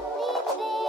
me there.